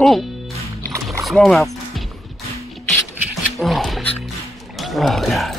Oh, smallmouth. Oh, oh God.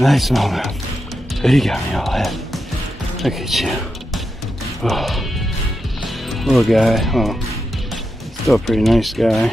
Nice smallmouth. You got me all head. Look at you. Oh, little guy. Oh, still a pretty nice guy.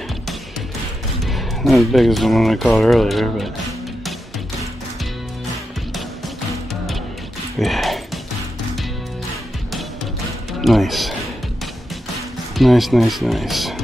Not as big as the one I caught earlier, but yeah. Nice. Nice, nice, nice.